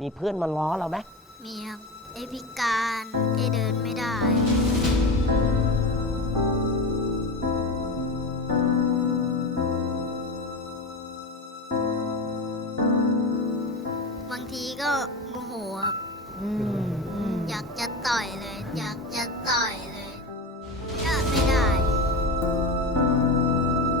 มีเพื่อนมาล้อเราไหมมีครับไอพิการไอเดินไม่ได้ บางทีก็โมโหครับอืมอืมอยากจะต่อยเลย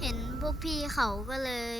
เห็นพวกพี่เขาก็เลย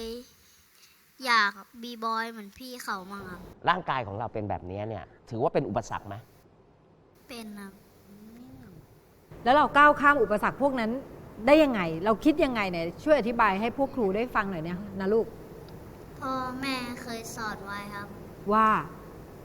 อยากบีบอยเหมือนพี่เขามั่งครับ ร่างกายของเราเป็นแบบนี้เนี่ย ถือว่าเป็นอุปสรรคไหมเป็นครับแล้วเราก้าวข้ามอุปสรรคพวกนั้นได้ยังไง เราคิดยังไงเนี่ยช่วยอธิบายให้พวกครูได้ฟังหน่อยเนี่ยนะลูก พ่อแม่เคยสอนไว้ครับ ว่า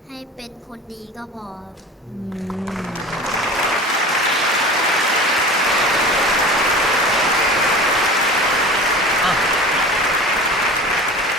ให้เป็นคนดีก็พอครับ อืม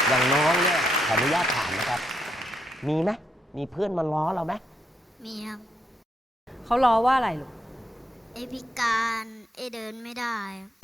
อย่างน้องเนี่ยขออนุญาตถามนะครับ มีไหมมีเพื่อนมาล้อเราไหมมีครับเขาล้อว่าอะไรลูกไอพิการไอเดินไม่ได้ครับ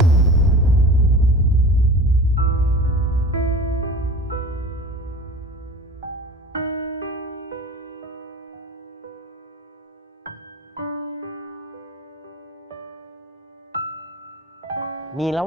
มีแล้ว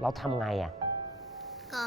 เราทำไงอะ ก็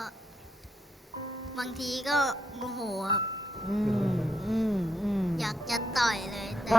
บางทีก็โมโหครับอืมอืมอืมอยากจะต่อยเลย แต่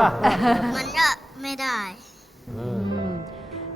มันก็ไม่ได้ อือืมม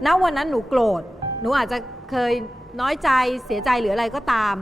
ณวันนั้นหนูโกรธ หนูอาจจะเคยน้อยใจเสียใจหรืออะไรก็ตาม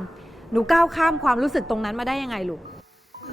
หนูก้าวข้ามความรู้สึกตรงนั้นมาได้ยังไงลูก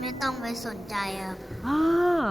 ไม่ต้องไปสนใจครับ อ่า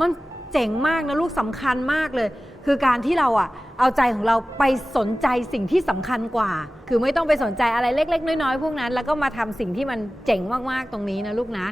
มัน เจ๋งมากนะลูกสำคัญมากเลย คือการที่เราอะเอาใจของเราไปสนใจสิ่งที่สำคัญกว่า คือไม่ต้องไปสนใจอะไรเล็ก ๆ น้อยๆพวกนั้น แล้วก็มาทำสิ่งที่มันเจ๋งมากๆตรงนี้นะลูกนะ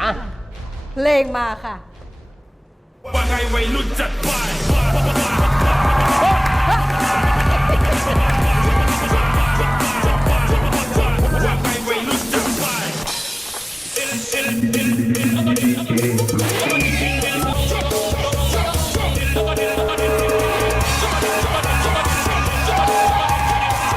อะเพลงมาค่ะว่าไงวัยรุ่นจัดไป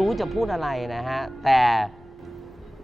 รู้จะพูดอะไรนะฮะ แต่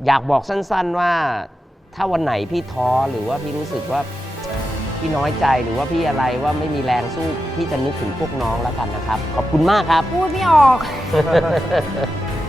อยากบอกสั้นๆว่า ถ้าวันไหนพี่ท้อหรือว่าพี่รู้สึกว่าพี่น้อยใจหรือว่าพี่อะไรว่าไม่มีแรงสู้พี่จะนึกถึงพวกน้องแล้วกันนะครับ ขอบคุณมากครับ พูดไม่ออก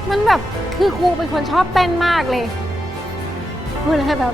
มันแบบคือครูเป็นคนชอบเต้นมากเลยพูดอะไรแบบ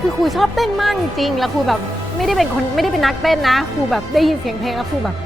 คือครูชอบเต้นมากจริงๆแล้วครูแบบไม่ได้เป็นคนไม่ได้เป็นนักเต้นนะครูแบบได้ยินเสียงเพลงแล้วครูแบบ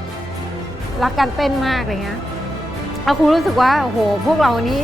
รักการเต้นมากอะไรเงี้ย แล้วครูรู้สึกว่าโอ้โหพวกเรานี่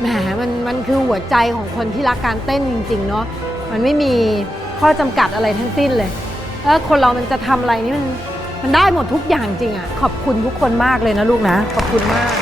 แหมมันมันคือหัวใจของคนที่รักการเต้นจริง ๆ เนาะมันไม่มีข้อจำกัดอะไรทั้งสิ้นเลยแล้วคนเรามันจะทำอะไรนี่มันมันได้หมดทุกอย่างจริงอะ ขอบคุณทุกคนมากเลยนะลูกนะ ขอบคุณมาก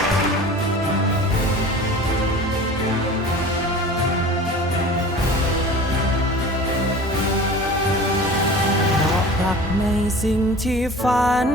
รักไม่สิ่งที่ฝัน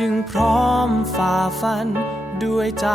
จึงพร้อมฝ่าฟันด้วยใจ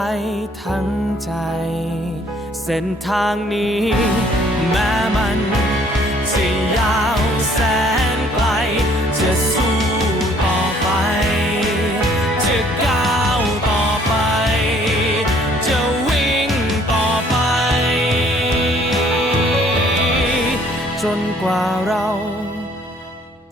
ทั้งใจ เส้นทางนี้ แม้มันจะยาวแสนไกลจะสู้ต่อไป จะก้าวต่อไป จะวิ่งต่อไป จนกว่าเรา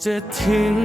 จะถึง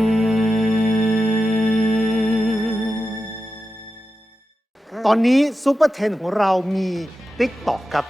ตอนนี้ซูเปอร์เทนของเรามี TikTok ครับ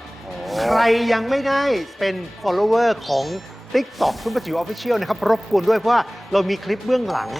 ใครยังไม่ได้เป็น follower ของ TikTok ซุปเปอร์จิ๋วออฟฟิเชียลนะครับ รบกวนด้วยเพราะว่าเรามีคลิปเบื้องหลัง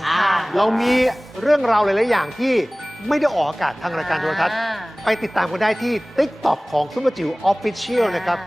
เรามีเรื่องราวหลาย ๆ อย่างที่ไม่ได้ออกอากาศทางรายการโทรทัศน์ไปติดตามกันได้ที่ TikTok ของซุปเปอร์จิ๋วออฟฟิเชียลนะครับ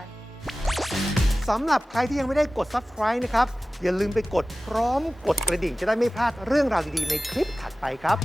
สำหรับใครที่ยังไม่ได้กด subscribe นะครับ อย่าลืมไปกดพร้อมกดกระดิ่งจะได้ไม่พลาดเรื่องราวดี ๆ ในคลิปถัดไปครับ